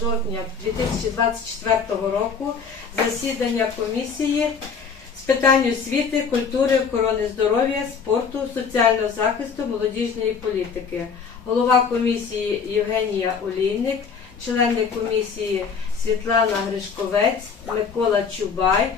жовтня 2024 року засідання комісії з питань освіти, культури, охорони здоров'я, спорту, соціального захисту, молодіжної політики. Голова комісії Євгенія Олійник, члени комісії Світлана Гришковець, Микола Чубай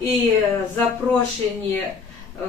і е, запрошені е,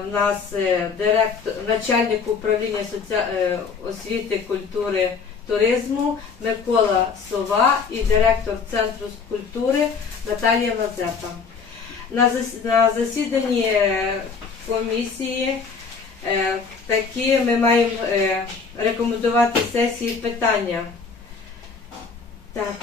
в нас е, директор, начальник управління соці- освіти, культури, туризму Микола Сова і директор Центру культури Наталія Мазепа. На засіданні е, комісії е, такі ми маємо е, рекомендувати сесії питання. Так,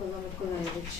Микола Миколаївич.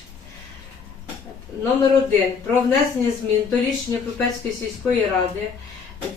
Номер один. Про внесення змін до рішення Крупецької сільської ради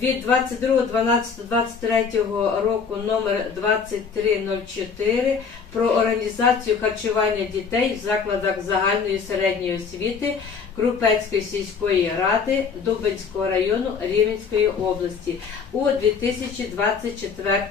від 22.12.23 року номер 2304 про організацію харчування дітей в закладах загальної середньої освіти Крупецької сільської ради Дубинського району Рівненської області у 2024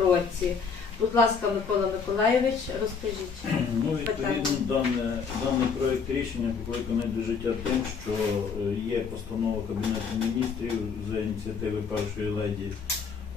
році. Будь ласка, Микола Миколаєвич, розкажіть. Ну, відповідно, дане, даний проект рішення покликаний до життя тим, що е, є постанова Кабінету міністрів за ініціативи першої леді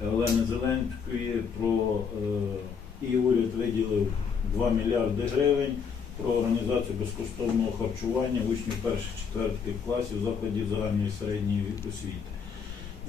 Олени Зеленської про е, і уряд виділив 2 мільярди гривень про організацію безкоштовного харчування учнів перших четвертих класів закладів загальної середньої освіти.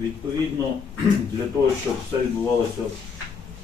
Відповідно, для того, щоб все відбувалося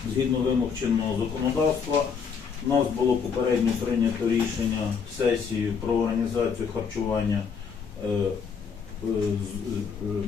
згідно вимог чинного законодавства, у нас було попередньо прийнято рішення сесії про організацію харчування е, е, е,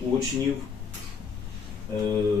учнів е,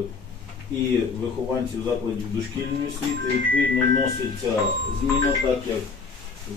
і вихованців закладів дошкільної освіти. Відповідно, вноситься зміна, так як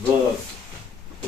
зараз е,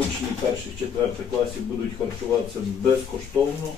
учні перших четвертих класів будуть харчуватися безкоштовно.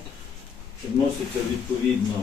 Вноситься відповідна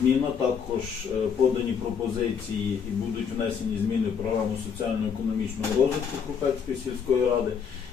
зміна, також е, подані пропозиції і будуть внесені зміни в програму соціально-економічного розвитку Крупецької сільської ради.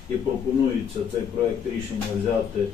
І пропонується цей проект рішення взяти,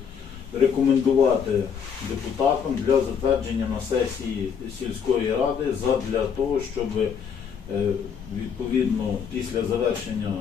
рекомендувати депутатам для затвердження на сесії сільської ради для того, щоб е, відповідно після завершення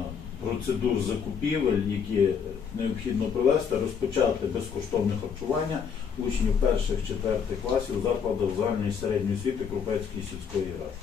процедур закупівель, які необхідно провести, розпочати безкоштовне харчування учнів перших четвертих класів закладів загальної середньої освіти Крупецької сільської ради.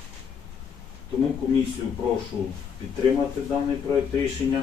Тому комісію прошу підтримати даний проект рішення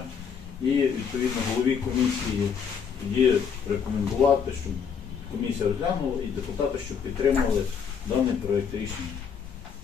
і відповідно голові комісії тоді рекомендувати, щоб комісія розглянула і депутати, щоб підтримали даний проект рішення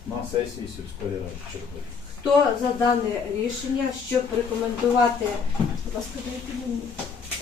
на сесії сільської ради Черкаської. Хто за дане рішення, щоб рекомендувати, будь ласка, дайте мені,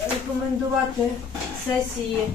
рекомендувати сесії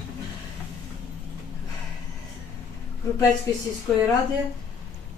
Крупецької сільської ради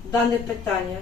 дане питання?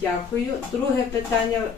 Дякую. Друге питання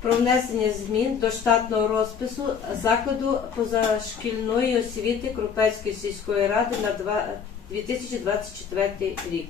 про внесення змін до штатного розпису закладу позашкільної освіти Крупецької сільської ради на 2024 рік.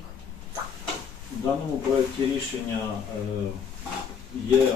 В даному проєкті рішення е, є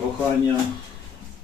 прохання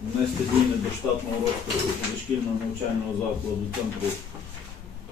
внести зміни до штатного розпису дошкільного навчального закладу Центру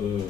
е,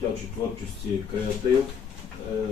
дитячої творчості креатив е,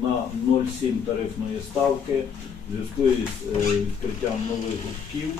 на 0,7 тарифної ставки в зв'язку із е, відкриттям нових гуртків.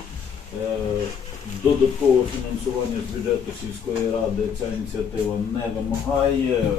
Е, Додаткового фінансування з бюджету сільської ради ця ініціатива не вимагає. Е,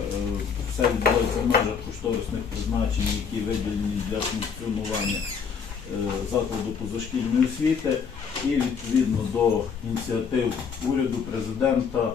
Все відбувається в межах кошторисних призначень, які виділені для функціонування е, закладу позашкільної освіти. І відповідно до ініціатив уряду, президента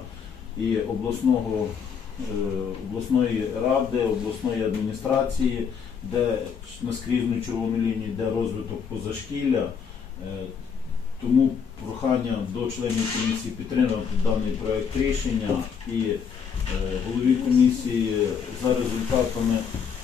і обласного, обласної ради, обласної адміністрації, де на скрізну червону лінію йде розвиток позашкілля. Тому прохання до членів комісії підтримати даний проект рішення і е, голові комісії за результатами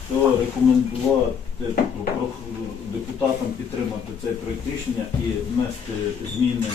то рекомендувати депутатам підтримати цей проект рішення і внести зміни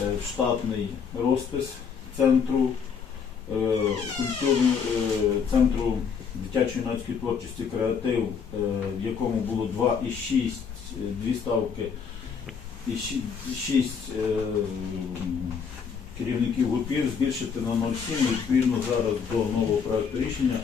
е, в штатний розпис центру е, е, центру дитячої юнацької творчості креатив, е, в якому було 2,6 дві ставки і 6 керівників ГУПів збільшити на 0,7. Відповідно зараз до нового проекту рішення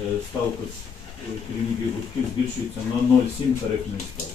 е, ставка е, керівників гуртків збільшується на 0,7 тарифної ставки.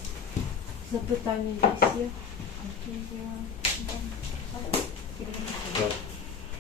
Запитання якісь є? Так.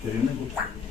Керівник гуртків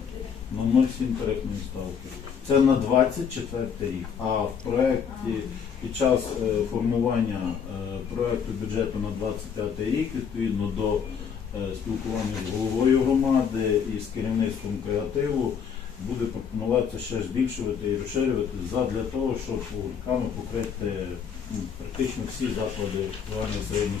на 0,7 тарифної ставки. Це на 24 рік. А в проєкті під час е, формування е, проекту бюджету на 25 рік, відповідно до е, спілкування з головою громади і з керівництвом креативу, буде пропонуватися ще збільшувати і розширювати задля того, щоб гуртками покрити ну, практично всі заклади виховання середньої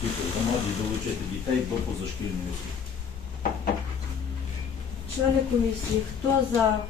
в і долучити дітей до позашкільної освіти. Члени комісії, хто за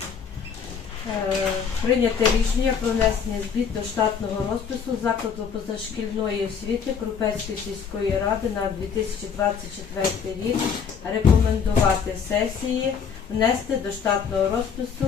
е, прийняте рішення про внесення змін до штатного розпису закладу позашкільної освіти Крупецької сільської ради на 2024 рік рекомендувати сесії внести до штатного розпису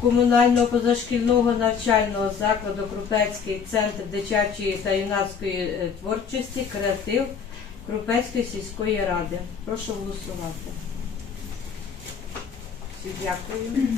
комунального позашкільного навчального закладу Крупецький центр дитячої та юнацької е, творчості креатив Крупецької сільської ради. Прошу голосувати. Дякую.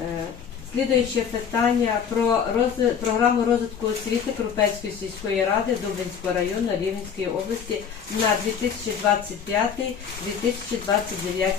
Е, Слідуюче питання про роз- програму розвитку освіти Крупецької сільської ради Дубинського району Рівненської області на 2025-2029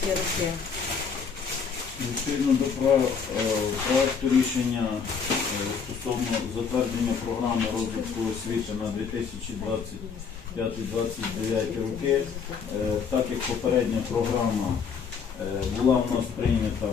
роки. Відповідно до е, проекту рішення е, стосовно затвердження програми розвитку освіти на 2025-2029 роки, так як попередня програма була у нас прийнята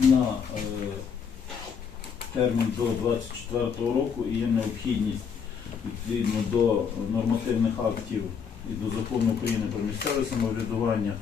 на е, термін до 2024 року і є необхідність відповідно до нормативних актів і до закону України про місцеве самоврядування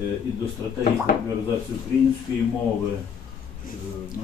е, і до стратегії популяризації української мови, е,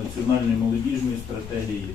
національної молодіжної стратегії,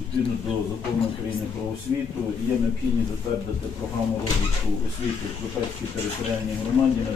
відповідно до закону України про освіту, є необхідність затвердити програму розвитку освіти в Крупецькій територіальній громаді на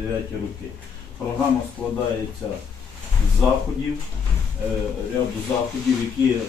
2025-2029 роки. Програма складається з заходів, е, ряду заходів, які е,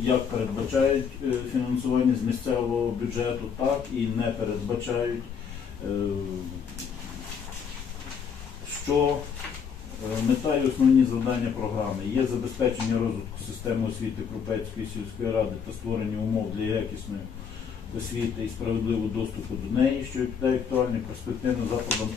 як передбачають е, фінансування з місцевого бюджету, так і не передбачають. Що мета і основні завдання програми є забезпечення розвитку системи освіти Крупецької сільської ради та створення умов для якісної освіти і справедливого доступу до неї, що є актуальним перспективним заходом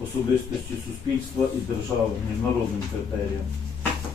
особистості суспільства і держави міжнародним критеріям.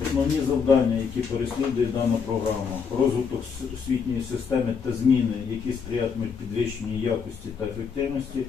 Основні завдання, які переслідує дана програма, розвиток освітньої системи та зміни, які сприятимуть підвищенню якості та ефективності,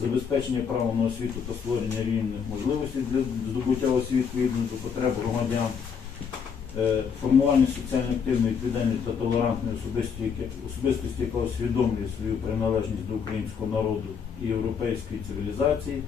забезпечення права на освіту та створення рівних можливостей для здобуття освіти відповідно до потреб громадян, формування соціально активної, відповідальної та толерантної особистості, яка усвідомлює свою приналежність до українського народу і європейської цивілізації,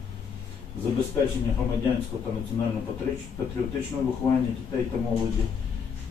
забезпечення громадянського та національно-патріотичного виховання дітей та молоді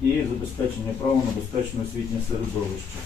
і забезпечення права на безпечне освітнє середовище.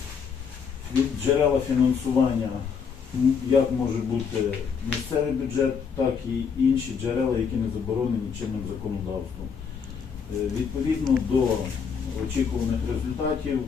Від джерела фінансування як може бути місцевий бюджет, так і інші джерела, які не заборонені чинним законодавством. Е, Відповідно до очікуваних результатів,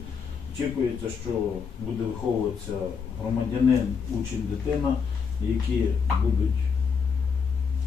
очікується, що буде виховуватися громадянин, учень, дитина, які будуть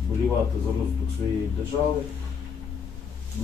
болівати за розвиток своєї держави,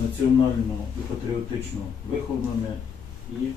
національно і патріотично вихованими. І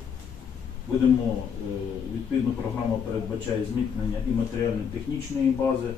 будемо, е, відповідно, програма передбачає зміцнення і матеріально-технічної бази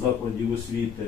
закладів освіти,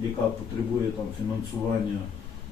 яка потребує там фінансування,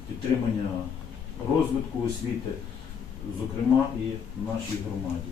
підтримання розвитку освіти, зокрема і в нашій громаді.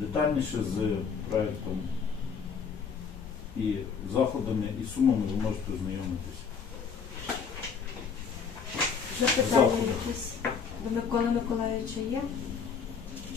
Детальніше з проектом і заходами, і сумами ви можете ознайомитися. Запитання Заходи. якісь до Миколи Миколаївича є?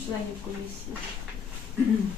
Членів комісії.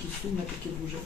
Ті суми такі дуже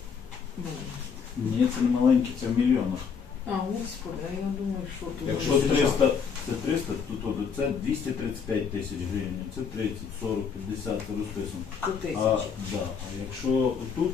маленькі. Ні, це не маленькі, це в мільйонах. А, господи, а я думаю, що тут. Якщо 300, це 300, то, то це 235 тисяч гривень, це 30, 40, 50, це розписано. По А, да, а якщо тут,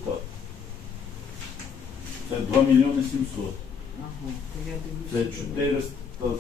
це 2 мільйони 700. Ага, то я Це 400, там,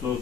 То-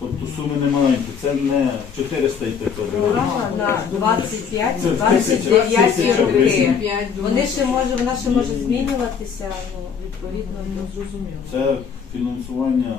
Тобто суми не маленькі, це не 400 і таке. Програма на 25-29 роки. Вони ще може, вона ще може змінюватися, ну, відповідно Ну, зрозуміло. Це фінансування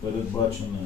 передбачене.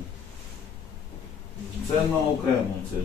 Це на окремо. Це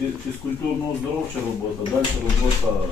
фі- фізкультурно-оздоровча робота, далі робота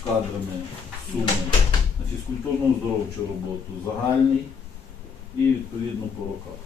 з кадрами, суми. На фізкультурно-оздоровчу роботу загальний і відповідно по роках.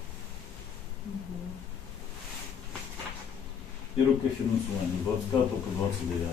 І роки фінансування 25 по 29.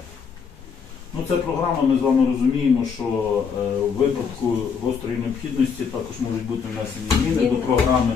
Ну, це програма, ми з вами розуміємо, що е, у випадку гострої необхідності також можуть бути внесені зміни до програми,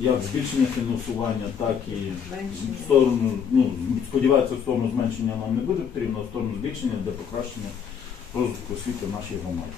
як збільшення фінансування, так і в сторону, ну, сподіваюся, в сторону зменшення нам не буде потрібно, а в сторону збільшення для покращення розвитку освіти в нашій громаді.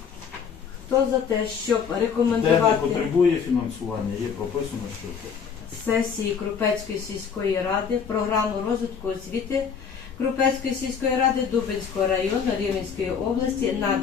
Хто за те, щоб Де не рекомендувати потребує фінансування, є прописано, що сесії Крупецької сільської ради програму розвитку освіти Крупецької сільської ради Дубинського району Рівненської області на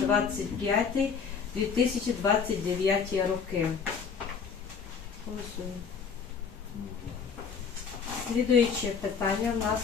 25-2029 роки. Голосуємо. Слідуюче питання у нас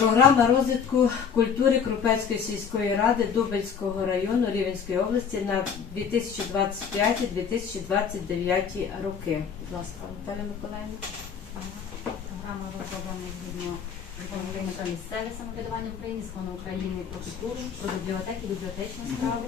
програма розвитку культури Крупецької сільської ради Дубинського району Рівненської області на 2025-2029 роки. Будь ласка, Наталя Миколаївна. Програма розроблена згідно України про місцеве самоврядування в Україні, закону України про культуру, про бібліотеки, бібліотечні справи.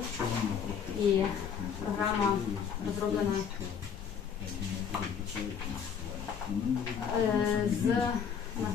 І програма розроблена е, з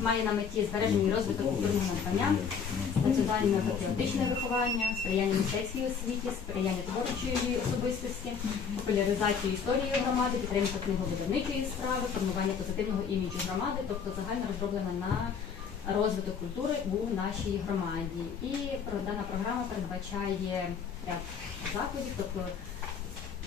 має на меті збереження і розвиток культурного надбання, національне патріотичне виховання, сприяння мистецькій освіті, сприяння творчої особистості, популяризацію історії громади, підтримка книговидавничої справи, формування позитивного іміджу громади, тобто загально розроблена на розвиток культури у нашій громаді. І дана програма передбачає ряд заходів, тобто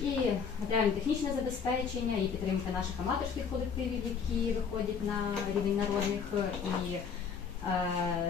і матеріально-технічне забезпечення, і підтримка наших аматорських колективів, які виходять на рівень народних, і е,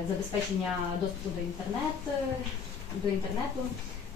забезпечення доступу до інтернет, до інтернету,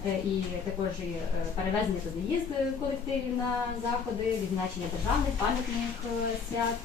е, і також і, е, перевезення та заїзд колективів на заходи, відзначення державних пам'ятних е, свят.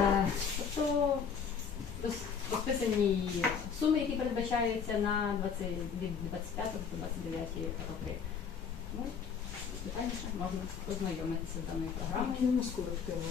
Е, Тобто роз- розписані суми, які передбачаються на 20, від 25 до 29 роки. Ну, детальніше можна познайомитися з даною програмою. Ну, у нас колективно.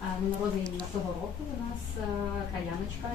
А на народний на того року у нас е, Краяночка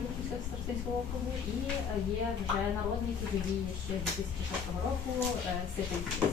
старостинського округу і е, є вже народний, який діє ще з 2006 року е, з Ситинських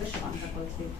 вишиванка колектив.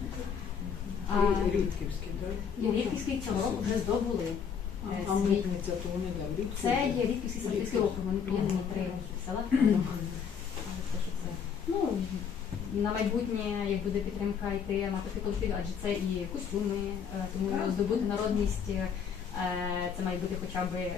Рідківський, так? Рідківський цього року вже здобули. е? Це є Рідківський старостинський округ, вони приєднані три села. Але це що це? Ну, на майбутнє, як буде підтримка йти аматорських колективів, адже це і костюми, е, тому Так. здобути народність, е, це має бути хоча б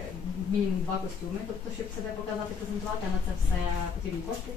мінімум два костюми, тобто, щоб себе показати, презентувати, а на це все потрібні кошти.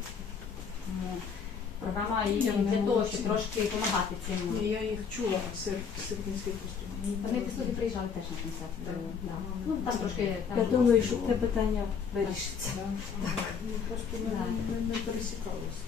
Тому програма і для того, молодці. щоб трошки допомагати цим. Ні, я їх чула, Сиркінський просто. Вони по суті приїжджали теж на концерт. Так. е, да. Ну, там трошки там Я думаю, що це питання вирішиться. Так. Ну, просто ми Так. не- не пересікалися.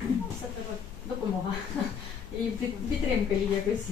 Ну, Все треба допомога і підтримка її якось.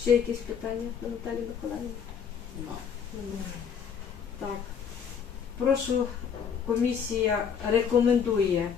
Ще якісь питання до Наталі Миколаївни? Так. Прошу, комісія рекомендує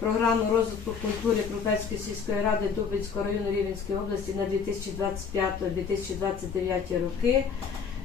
програму розвитку культури Крупецької сільської ради Дубинського району Рівненської області на 2025-2029 роки.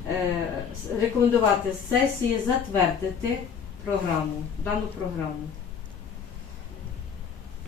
Е, рекомендувати сесії затвердити програму, дану програму.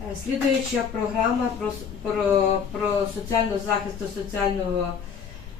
Е, Слідуюча програма про, про, про соціальну захисту соціального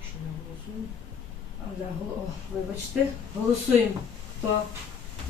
Що ми голосуємо? Да, го- о, Вибачте, голосуємо. Хто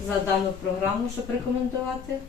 за дану програму, щоб рекомендувати?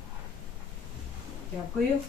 Дякую.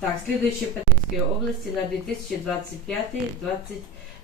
Так, слідуючи Петрівської області на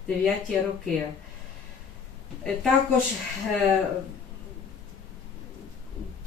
2025-2029 роки. Е, Також е,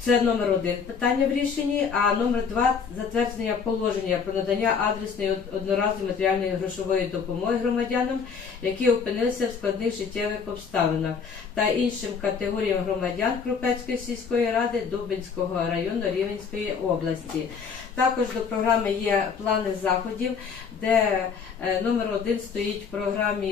Це номер один питання в рішенні, а номер два затвердження положення про надання адресної од- одноразової матеріальної грошової допомоги громадянам, які опинилися в складних життєвих обставинах та іншим категоріям громадян Крупецької сільської ради Дубинського району Рівненської області. Також до програми є плани заходів, де е, номер один стоїть в програмі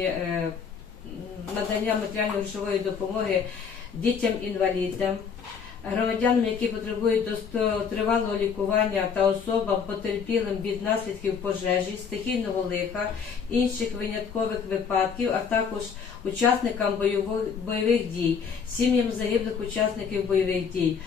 е, надання матеріальної грошової допомоги дітям-інвалідам, громадянам, які потребують довготривалого лікування та особам потерпілим від наслідків пожежі, стихійного лиха, інших виняткових випадків, а також учасникам бойових, дій, сім'ям загиблих учасників бойових дій.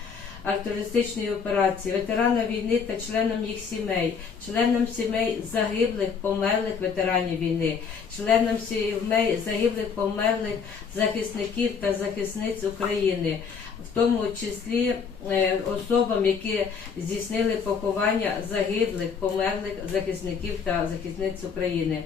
Артилеристичної операції, ветеранам війни та членам їх сімей, членам сімей загиблих померлих ветеранів війни, членам сімей загиблих померлих захисників та захисниць України, в тому числі е, особам, які здійснили поховання загиблих померлих захисників та захисниць України.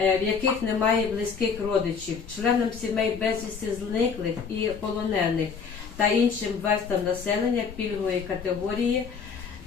е, В яких немає близьких родичів, членам сімей безвісти зниклих і полонених та іншим верстам населення пільгової категорії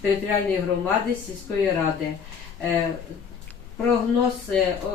територіальної громади сільської ради. Прогноз,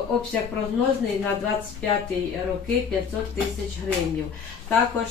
обсяг прогнозний на 25 роки 500 тисяч гривень. Також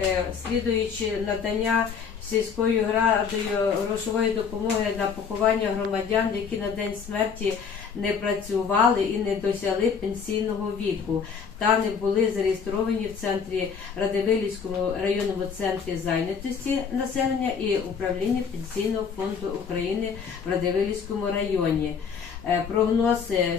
е, слідуючи надання сільською радою грошової допомоги на поховання громадян, які на день смерті не працювали і не досягли пенсійного віку та не були зареєстровані в центрі Радивилівському районному центрі зайнятості населення і управління Пенсійного фонду України в Радивилівському районі. Е, Прогноз е,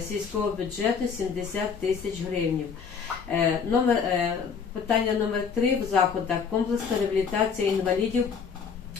сільського бюджету 70 тисяч гривень. Номер, е, питання номер три в заходах комплексна реабілітація інвалідів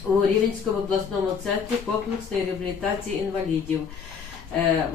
у Рівненському обласному центрі комплексної реабілітації інвалідів.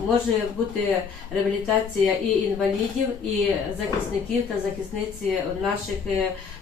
Може бути реабілітація і інвалідів, і захисників та захисниці наших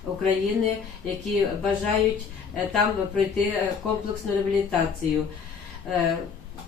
України, які бажають там пройти комплексну реабілітацію.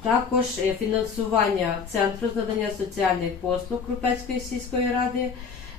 Також е, фінансування центру з надання соціальних послуг Крупецької сільської ради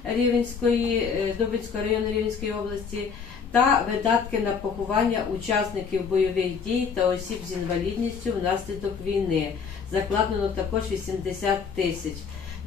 Рівенської, е, Дубинського району Рівненської області та видатки на поховання учасників бойових дій та осіб з інвалідністю внаслідок війни. Закладено також 80 тисяч.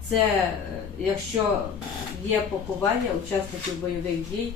Це е, якщо є поховання учасників бойових дій,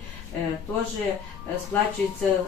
теж е, сплачуються е,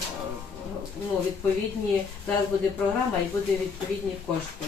ну, відповідні. Зараз буде програма і буде відповідні кошти.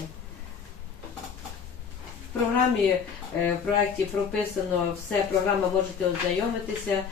В програмі е, в проєкті прописано все, програма можете ознайомитися.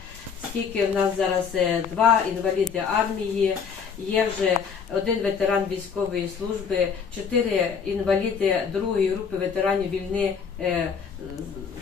Скільки в нас зараз е, два інваліди армії, є вже один ветеран військової служби, чотири інваліди другої групи ветеранів війни е,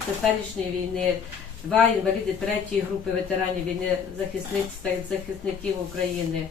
теперішньої війни, два інваліди третьої групи ветеранів війни, захисниць та захисників України.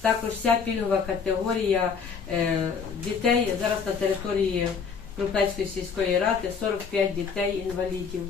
Також вся пільгова категорія е, дітей зараз на території Крупецької сільської ради 45 дітей інвалідів.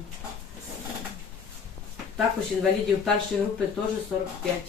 Також інвалідів першої групи теж 45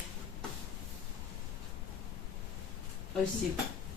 осіб.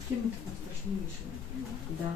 Тим страшніше. Да.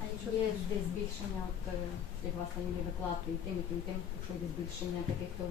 А якщо є десь збільшення, от, е, як вас там є виплати, і тим, і тим, і тим, якщо йде збільшення таких, то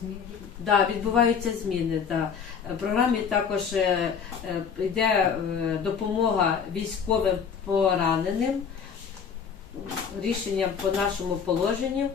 зміни Да, відбуваються зміни. Да. В програмі також е, е, йде е, допомога військовим пораненим. Рішенням по нашому положенню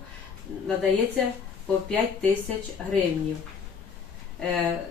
надається по 5 тисяч гривнів. Е,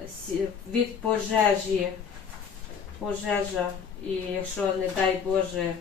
Від пожежі, пожежа, і якщо не дай Боже,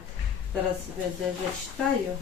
зараз я за- зачитаю.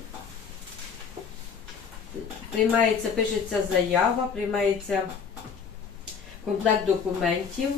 Приймається, пишеться заява, приймається комплект документів.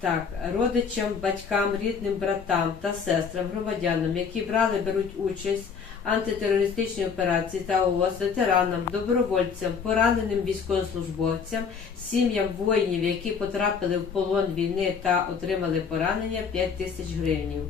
Так, родичам, батькам, рідним братам та сестрам, громадянам, які брали, беруть участь в антитерористичній операції та ООС, ветеранам, добровольцям, пораненим військовослужбовцям, сім'ям воїнів, які потрапили в полон війни та отримали поранення 5 тисяч гривень.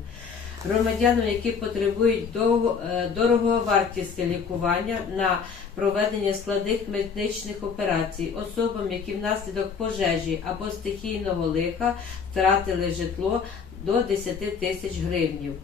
Громадянам, які потребують довго- е, дороговартісне лікування на проведення складних медичних операцій, особам, які внаслідок пожежі або стихійного лиха втратили житло до 10 тисяч гривнів.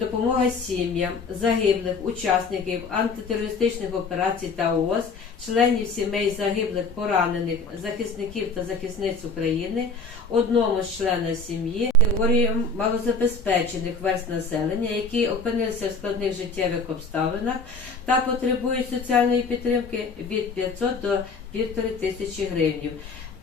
Допомога сім'ям загиблих учасників антитерористичних операцій та ООС, членів сімей загиблих поранених захисників та захисниць України, одному з членів сім'ї, категоріям малозабезпечених верст населення, які опинилися в складних життєвих обставинах та потребують соціальної підтримки від 500 до 1500 тисячі гривень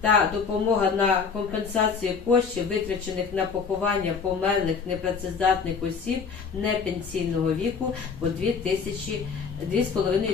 та допомога на компенсацію коштів, витрачених на поховання померлих непрацездатних осіб непенсійного віку по 2,5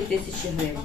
тисячі гривень.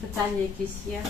Питання якісь є?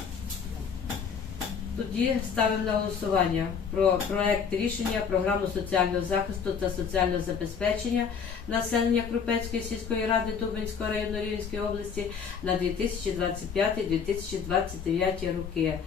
Тоді ставимо на голосування про проект рішення програму соціального захисту та соціального забезпечення населення Крупецької сільської ради Дубинського району Рівненської області на 2025-2029 роки.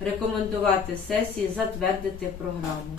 Рекомендувати сесії затвердити програму.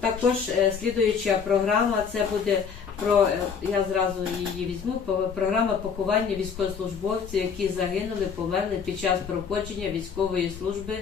Також е, слідуюча програма це буде про е, я зразу її візьму. Програма поховання військовослужбовців, які загинули, померли під час проходження військової служби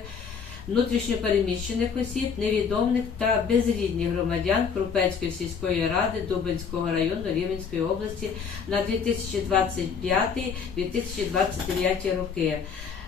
внутрішньопереміщених осіб, невідомих та безрідних громадян Крупецької сільської ради Дубинського району Рівненської області на 2025-2029 роки.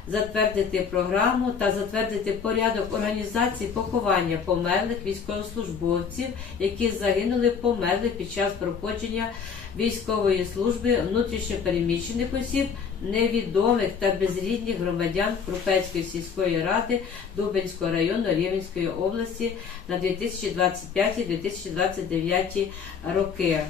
Затвердити програму та затвердити порядок організації поховання померлих військовослужбовців, які загинули, померли під час проходження військової служби внутрішньопереміщених осіб, невідомих та безрідних громадян Крупецької сільської ради Дубинського району Рівненської області на 2025-2029 роки.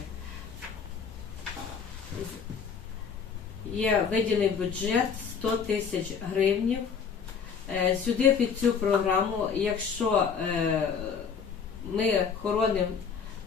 Є виділений бюджет 100 тисяч гривнів. Е, Сюди під цю програму, якщо е, ми хоронимо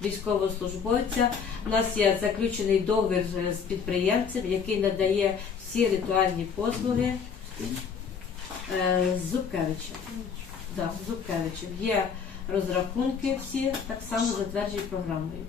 військовослужбовця, у нас є заключений договір з підприємцем, який надає всі ритуальні послуги е, з Зубкевичем. Да, Зубкевичем. Є розрахунки всі, так само затверджені програмою.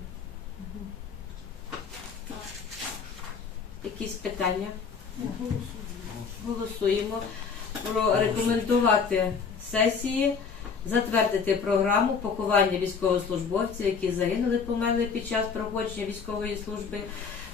Якісь питання? Голосуємо. Про рекомендувати сесії затвердити програму поховання військовослужбовців, які загинули, померли під час проходження військової служби,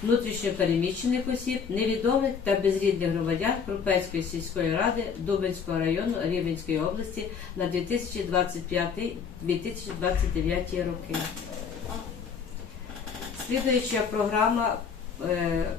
внутрішньопереміщених осіб, невідомих та безрідних громадян Крупецької сільської ради Дубинського району Рівненської області на 2025-2029 роки. Слідуюча програма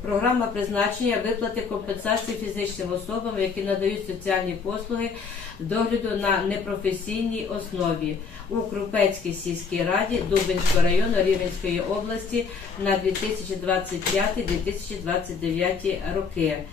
програма призначення виплати компенсації фізичним особам, які надають соціальні послуги догляду на непрофесійній основі у Крупецькій сільській раді Дубинського району Рівненської області на 2025-2029 роки.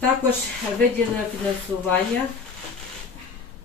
Також виділено фінансування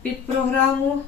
під програму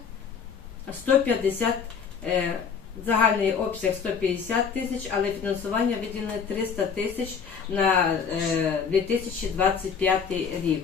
150 е, загальний обсяг 150 тисяч, але фінансування виділено 300 тисяч на е, 2025 рік.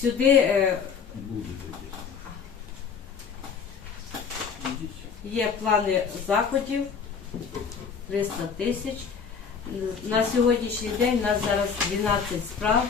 Сюди е, є плани заходів 300 тисяч. На сьогоднішній день у нас зараз 12 справ.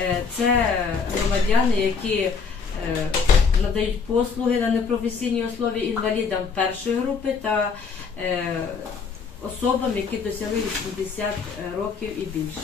Е, Це громадяни, які е, надають послуги на непрофесійній основі інвалідам першої групи та е, особам, які досягли 80 років і більше.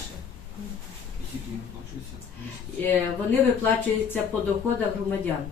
Е, Вони виплачуються по доходах громадян.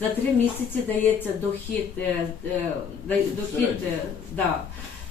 За три місяці дається дохід, е, е, дохід е, да.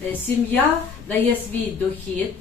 Е, сім'я дає свій дохід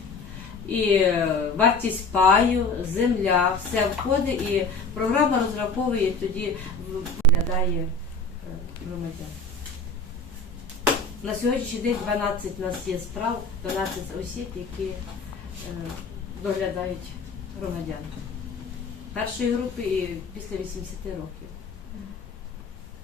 і е, вартість паю, земля, все входить, і програма розраховує тоді виглядає е, громадян. На сьогоднішній день 12 у нас є справ, 12 осіб, які е, доглядають громадян першої групи і після 80 років.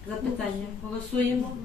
Запитання. Голосуємо.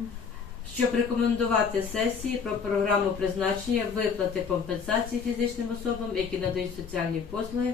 Щоб рекомендувати сесії про програму призначення виплати компенсації фізичним особам, які надають соціальні послуги,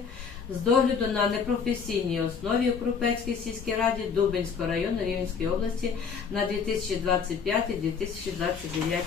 з догляду на непрофесійній основі у Крупецькій сільській раді Дубинського району Рівненської області на 2025-2029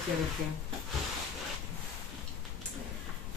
роки.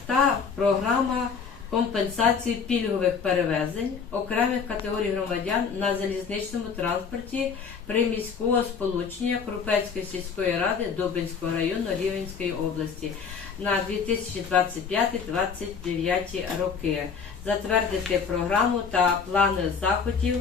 Та програма компенсації пільгових перевезень окремих категорій громадян на залізничному транспорті приміського сполучення Крупецької сільської ради Дубинського району Рівненської області на 2025-2029 роки. Затвердити програму та плани заходів.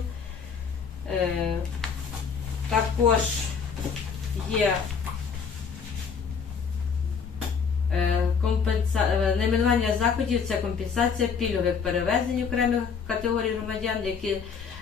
Е, також є е, компенса... найменування заходів це компенсація пільгових перевезень окремих категорій громадян, які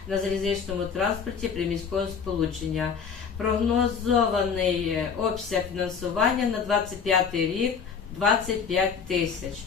на залізничному транспорті приміського сполучення. Прогнозований е, обсяг фінансування на 25 рік 25 тисяч.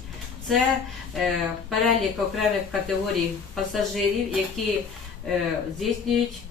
Це е, перелік окремих категорій пасажирів, які е, здійснюють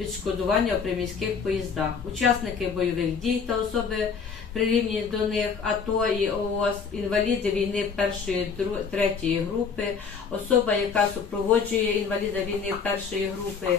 відшкодування у приміських поїздах. Учасники бойових дій та особи прирівняні до них АТО і ООС, інваліди війни першої третьої групи, особа, яка супроводжує інваліда війни першої групи,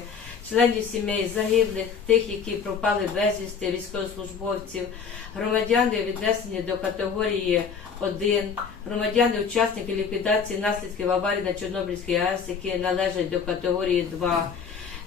членів сімей загиблих, тих, які пропали безвісти, військовослужбовців, громадяни віднесені до категорії 1, громадяни, учасники ліквідації наслідків аварії на Чорнобильській АЕС, які належать до категорії 2.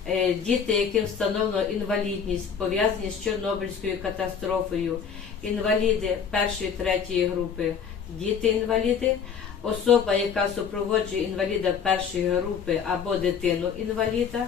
Е, Діти, яким встановлено інвалідність, пов'язані з Чорнобильською катастрофою, інваліди першої третьої групи, діти-інваліди, особа, яка супроводжує інваліда першої групи або дитину інваліда,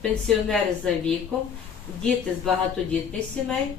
пенсіонери за віком, діти з багатодітних сімей,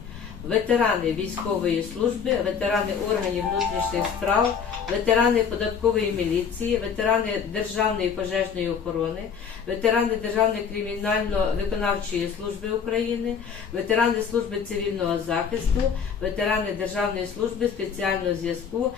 ветерани військової служби, ветерани органів внутрішніх справ, ветерани податкової міліції, ветерани Державної пожежної охорони, ветерани Державної кримінально-виконавчої служби України, ветерани служби цивільного захисту, ветерани Державної служби спеціального зв'язку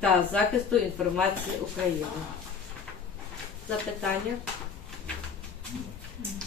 та захисту інформації України. Запитання?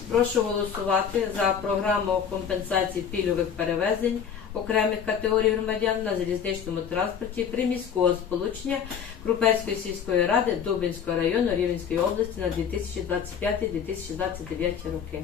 Прошу голосувати за програму компенсації пільгових перевезень окремих категорій громадян на залізничному транспорті приміського сполучення Крупецької сільської ради Дубинського району Рівненської області на 2025-2029 роки.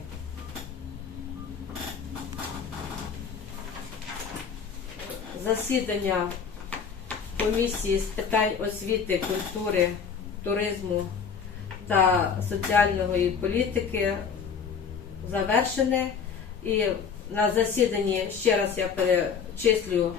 Засідання комісії з питань освіти, культури, туризму та соціальної політики завершене. І на засіданні ще раз я перечислю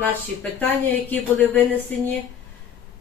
наші питання, які були винесені.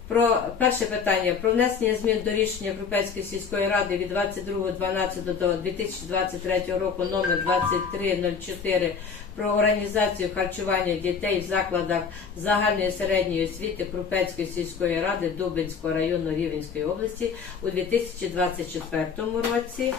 Про перше питання про внесення змін до рішення Європейської сільської ради від 22.12 до 2023 року номер 2304 про організацію харчування дітей в закладах загальної середньої освіти Крупецької сільської ради Дубинського району Рівненської області у 2024 році.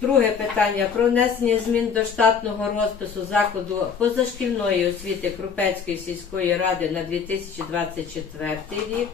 Друге питання про внесення змін до штатного розпису закладу позашкільної освіти Крупецької сільської ради на 2024 рік.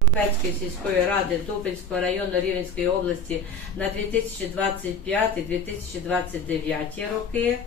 Крупецької сільської ради Дубинського району Рівненської області на 2025-2029 роки.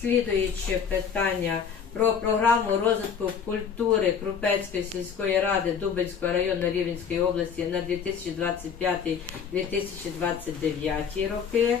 Слідуюче питання про програму розвитку культури Крупецької сільської ради Дубинського району Рівненської області на 2025-2029 роки.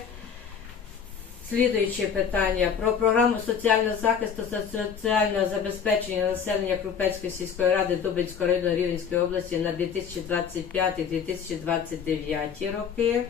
Слідуюче питання про програму соціального захисту та соціального забезпечення населення Крупецької сільської ради Дубинського району Рівненської області на 2025-2029 роки.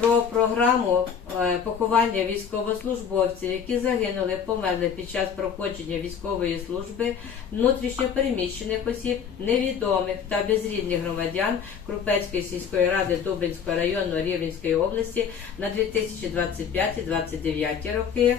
Про програму е, поховання військовослужбовців, які загинули, померли під час проходження військової служби, внутрішньопереміщених осіб, невідомих та безрідних громадян Крупецької сільської ради Дубинського району Рівненської області на 2025-2029 роки.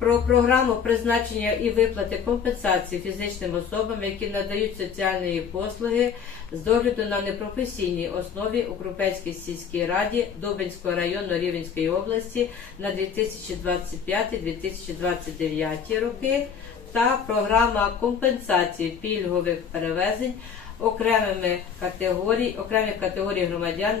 Про програму призначення і виплати компенсації фізичним особам, які надають соціальні послуги з догляду на непрофесійній основі у Крупецькій сільській раді Дубинського району Рівненської області на 2025-2029 роки та програма компенсації пільгових перевезень окремими категорій, окремих категорій громадян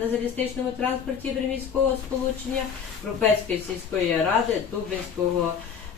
на залізничному транспорті приміського сполучення Крупецької сільської ради Дубинського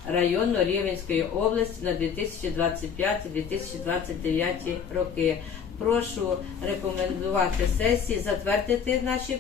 району Рівненської області на 2025-2029 роки. Прошу рекомендувати сесії, затвердити наші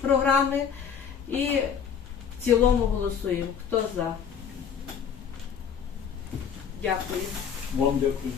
програми і в цілому голосуємо. Хто за? Дякую. Вам дякую.